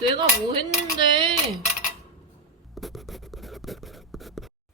내가 뭐 했는데?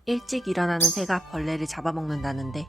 일찍 일어나는 새가 벌레를 잡아먹는다는데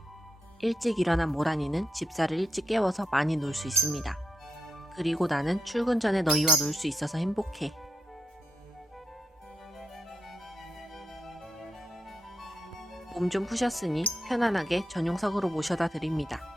일찍 일어난 모란이는 집사를 일찍 깨워서 많이 놀 수 있습니다. 그리고 나는 출근 전에 너희와 놀 수 있어서 행복해. 몸 좀 푸셨으니 편안하게 전용석으로 모셔다 드립니다.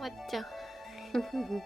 맞죠?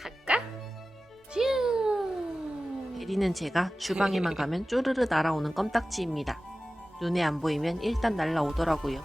갈까? 슈. 베리는 제가 주방에만 가면 쪼르르 날아오는 껌딱지입니다. 눈에 안 보이면 일단 날라오더라고요.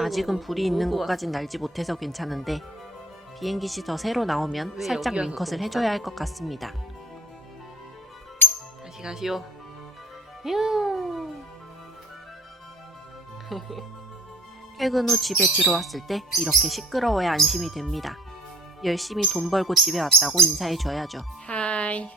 아직은 불이 있는 곳까진 날지 못해서 괜찮은데 비행기 시 더 새로 나오면 왜 살짝 윙컷을? 해줘야 할 것 같습니다. 다시 가시오. 유. 퇴근 후 집에 들어왔을 때 이렇게 시끄러워야 안심이 됩니다. 열심히 돈 벌고 집에 왔다고 인사해줘야죠. 하이.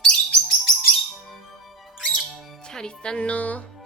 잘 있었노?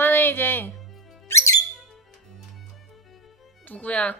그만해 이제. 누구야?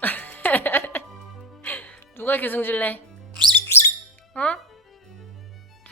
누가 계승질래? 어?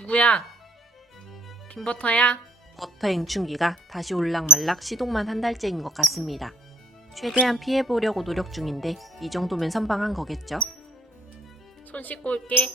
누구야? 김버터야? 버터 행춘기가 다시 올락말락 시동만 한 달째인 것 같습니다. 최대한 피해보려고 노력 중인데 이 정도면 선방한 거겠죠? 손 씻고 올게.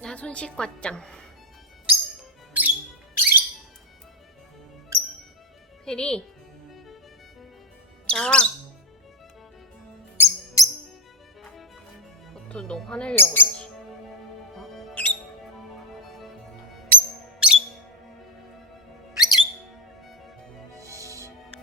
나 손 씻고 왔짱. 페리, 나와. 버터 너 화내려고 그러지. 어?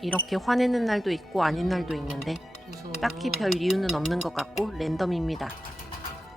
이렇게 화내는 날도 있고 아닌 날도 있는데 무서워. 딱히 별 이유는 없는 것 같고 랜덤입니다.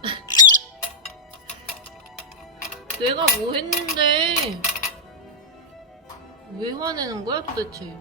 내가 뭐 했는데? 왜 화내는 거야 도대체?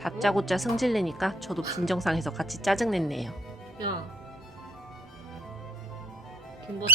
다짜고짜 승질내니까 저도 빈정상해서 같이 짜증냈네요. 야, 김버터.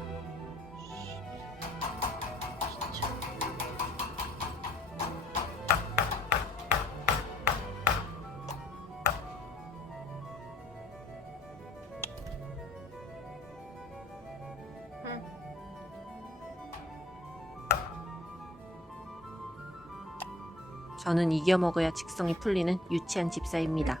저는 이겨 먹어야 직성이 풀리는 유치한 집사입니다.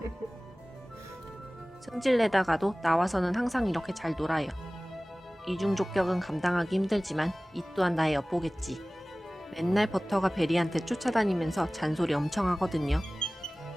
승질내다가도 나와서는 항상 이렇게 잘 놀아요. 이중족격은 감당하기 힘들지만 이 또한 나의 엿보겠지. 맨날 버터가 베리한테 쫓아다니면서 잔소리 엄청 하거든요.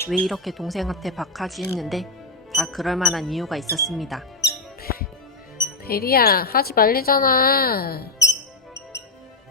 왜 이렇게 동생한테 박하지 했는데 다 그럴 만한 이유가 있었습니다. 베리야, 하지 말래잖아.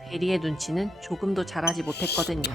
베리의 눈치는 조금도 잘하지 못했거든요.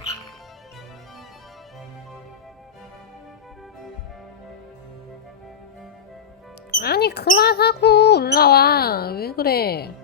아니, 그만하고 올라와. 왜 그래?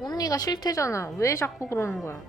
언니가 싫대잖아. 왜 자꾸 그러는 거야?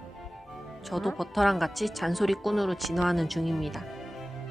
저도 어? 버터랑 같이 잔소리꾼으로 진화하는 중입니다.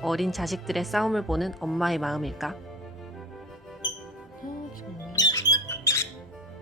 어린 자식들의 싸움을 보는 엄마의 마음일까? 음, 정말.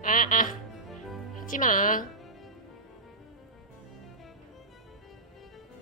아, 아. 하지 마.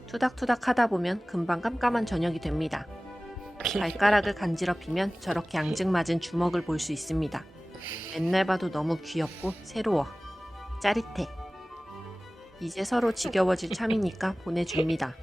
투닥투닥 하다 보면 금방 깜깜한 저녁이 됩니다. 발가락을 간지럽히면 저렇게 앙증맞은 주먹을 볼 수 있습니다. 맨날 봐도 너무 귀엽고 새로워. 짜릿해. 이제 서로 지겨워질 참이니까 보내줍니다.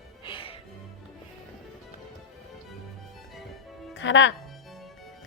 가라.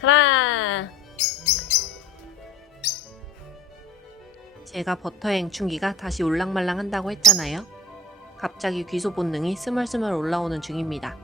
가라. 제가 버터의 행춘기가 다시 올랑말랑 한다고 했잖아요. 갑자기 귀소 본능이 스멀스멀 올라오는 중입니다.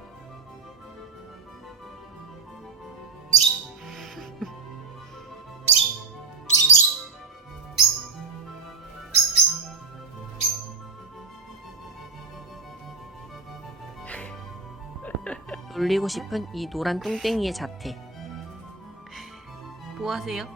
놀리고 싶은 이 노란 뚱땡이의 자태. 뭐 하세요?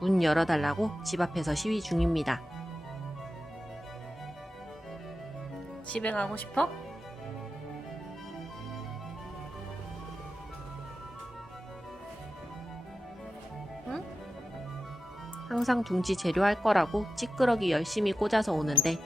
문 열어달라고 집 앞에서 시위 중입니다. 집에 가고 싶어? 항상 둥지 재료할 거라고 찌끄러기 열심히 꽂아서 오는데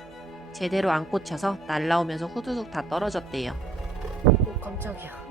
제대로 안 꽂혀서 날라오면서 후두둑 다 떨어졌대요. 오 깜짝이야.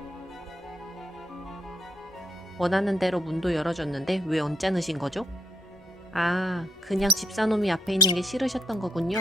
원하는 대로 문도 열어줬는데 왜 언짢으신 거죠? 아, 그냥 집사놈이 앞에 있는 게 싫으셨던 거군요.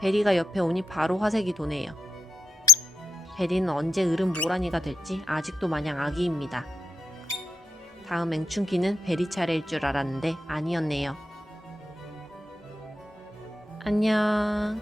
베리가 옆에 오니 바로 화색이 도네요. 베리는 언제 으른 모란이가 될지 아직도 마냥 아기입니다. 다음 맹춘기는 베리 차례일 줄 알았는데 아니었네요. 안녕.